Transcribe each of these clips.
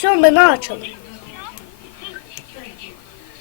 Все, ми почали.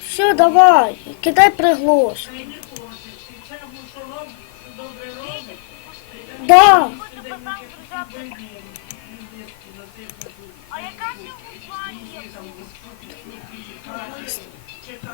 Все, давай, кидай приглас. Да,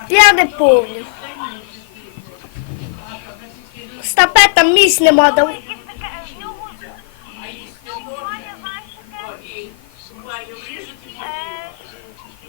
я не помню. Стапе там місць нема. дав- Якесь таке, е, в нього в нього має, знаєш, таке, е,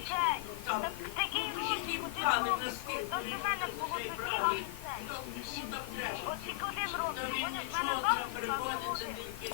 це, так- такий розмір, один розмір, то для мене було такий, а цей. От тільки один розмір, поняв? В мене два, там було один.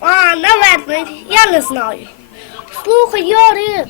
А, наверное, я не знаю. Слухай, Ярик.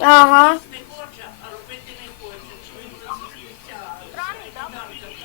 Ага.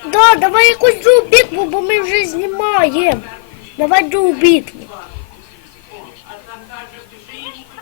Да, давай якусь другу битву, бо ми вже знімаємо. Давай другу битву.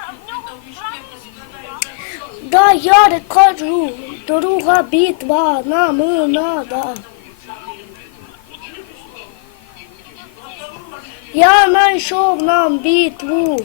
В нього странний був, так? Да, Ярик, кажу, друга битва, нам надо. Я знайшов нам битву.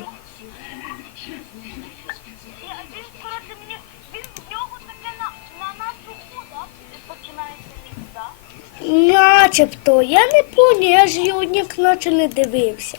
Начебто, я не пам'ятаю, я ж його наче не дивився.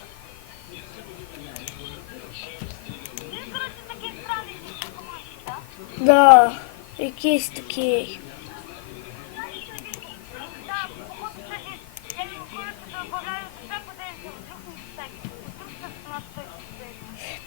Нас той сидить.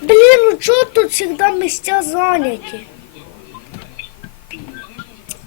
Блін, ну чого тут завжди місця зайняті?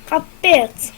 Капець.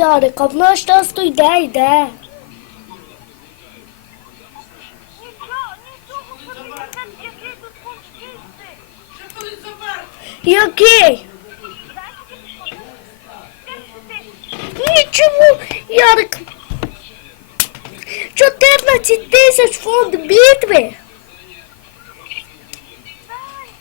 Ярик, а в нас часто йде, йде. Нічого, нічого, подивіться, який тут конфлікти. Який? Знаєте, скільки фото? 30 тисяч. Нічого, Ярик. 14 тисяч фонд битви. Ай,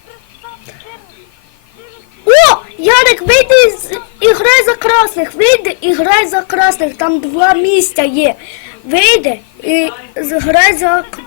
представте, чим- О, Ярик, вийди з і грай за красних, вийди і грай за красних, там два місця є. Вийди і грай за к-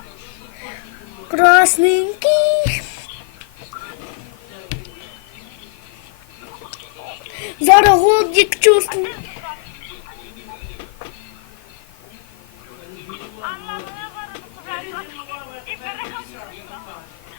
красненький. Зараз голдік чувствую.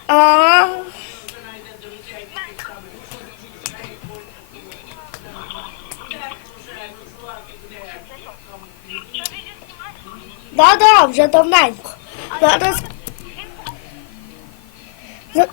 Анна, мене зараз заправляють і переходить. А, да-да, вже давненько. Зараз. За-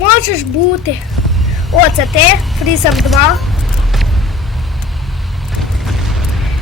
Можеш бути. О, це ти, Фрізом 2.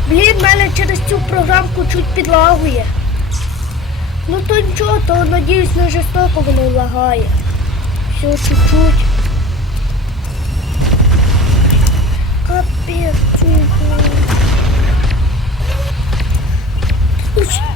Блін, мене через цю програмку чуть підлагує. Ну то нічого, то надіюсь не жорстоко воно лагає. Все чуть-чуть. Капець.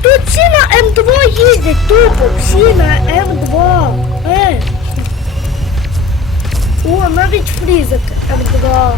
Тут всі на М2 їздять, тупо, всі на М2. Е. О, навіть фрізик М2.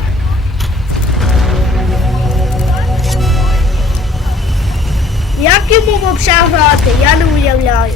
Як йому взагалі грати, я не уявляю.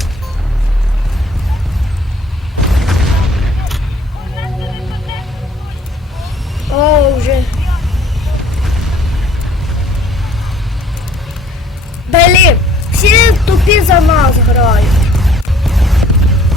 О, вже. Блін, всі тупі за нас грають.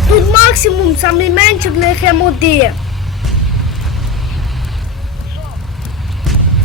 Тут максимум самий менший в них М1.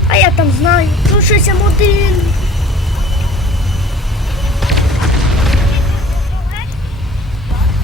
А я там знаю, ну щось М1.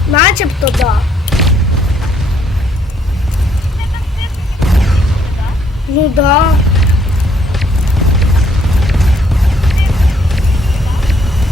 Начебто так. Ну да.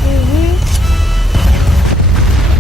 Угу.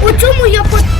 У цьому я по...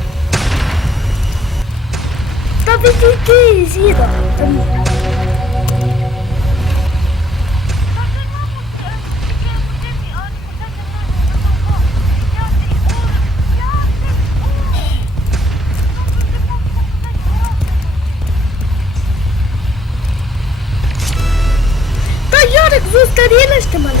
Та Ярик, зустрінеш ти мене.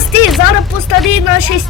Стій, зараз постарій наші. с-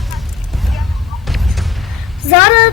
Зараз.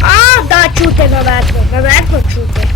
А, да, чути наверно, наверно чути.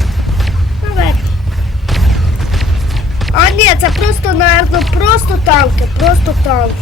А ні, це просто, наверно, просто танки, просто танки.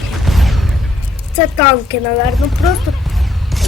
Це танки, наверно, просто.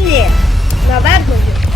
Ні, наверно, ні.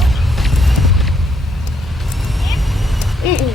М-м.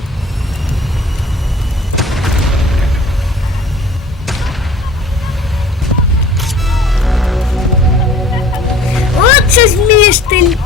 От щось вмієш ти.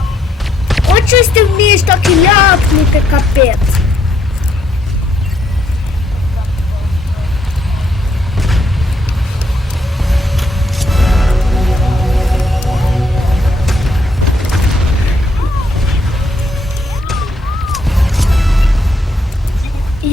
От щось ти вмієш так і ляпнути, капець.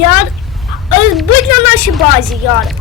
Яр... Е, Будь на нашій базі, Ярик.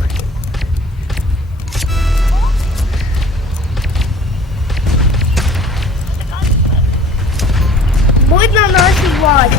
Будь на нашій базі.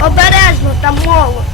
Обережно там молот.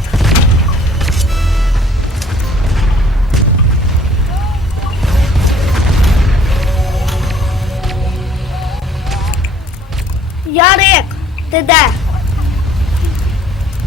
Ярик, ти де?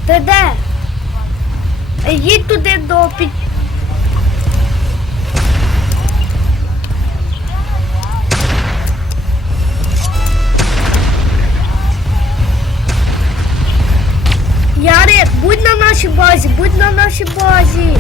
Ти де? Їдь туди до під. Ярик, будь на нашій базі, будь на нашій базі.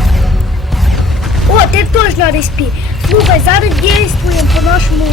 О, ти теж на респі. Слухай, зараз дійствуємо по нашому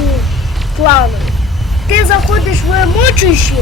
плану. Ти заходиш в емочущі,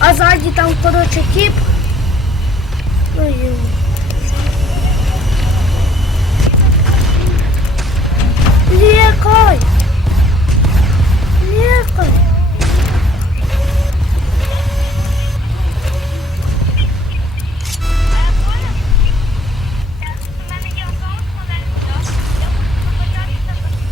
а ззаді там, коротше, тип.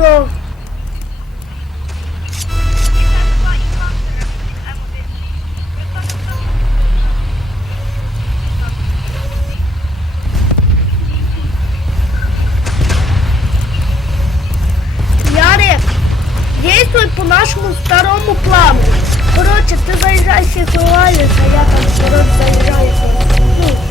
Що?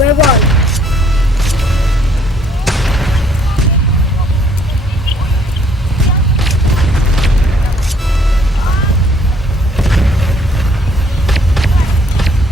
Вивалю.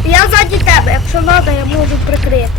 Я ззаді тебе, якщо треба, я можу прикрити.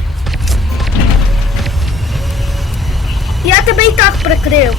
Я тебе і так прикрив.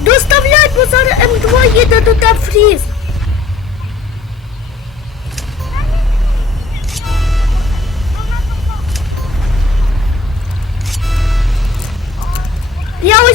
Доставляй, бо зараз М2 їде до тебе фріз.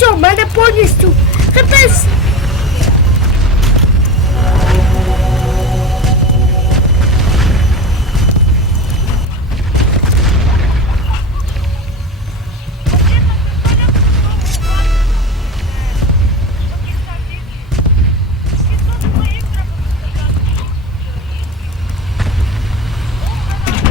Я в мене повністю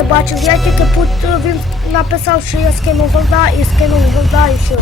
хпс. бачив, я тільки пут, він написав, що я скинув голда і скинув голда і все.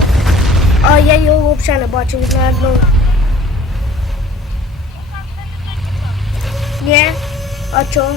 А я його взагалі не бачив, він, наверно. Ні? А чого?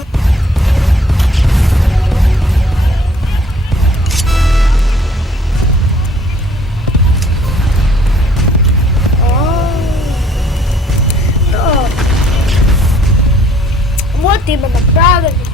Вот іменно, правильно.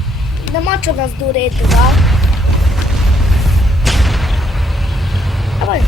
Нема чого нас дурити, так? Давай.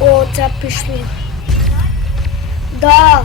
О, це пішло. Да.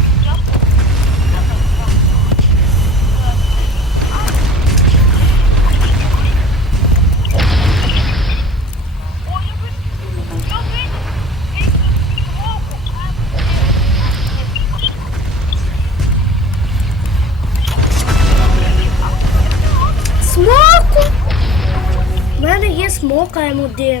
Смока М1.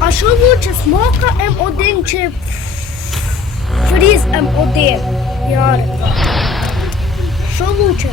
А що лучше, смока М1 чи фріз М1? Яре. Що лучше?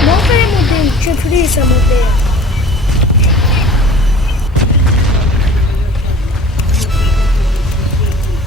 Смока М1 чи фріз М1?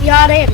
Яре.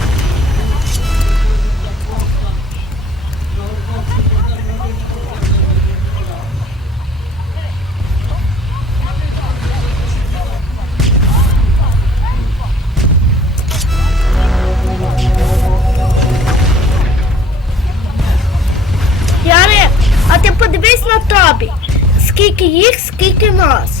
Скільки їх, скільки нас.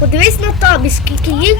Подивись на табі, скільки їх.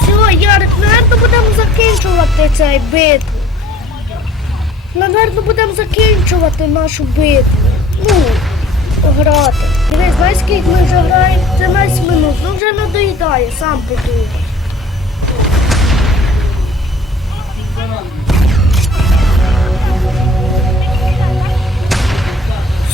Все, Ярик, наверно, будемо закінчувати цей битву. Наверно, будемо закінчувати нашу битву. Ну, грати. Дивись, знаєш, скільки ми вже граємо? 13 минут. Ну вже надоїдає, сам подумай.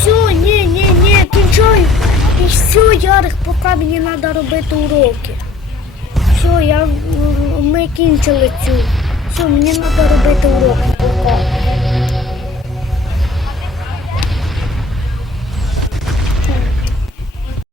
Все, ні, ні, ні, кінчаю. І все, Ярик, поки мені треба робити уроки. Все, я, ми кінчили цю. Все, мені треба робити уроки поки.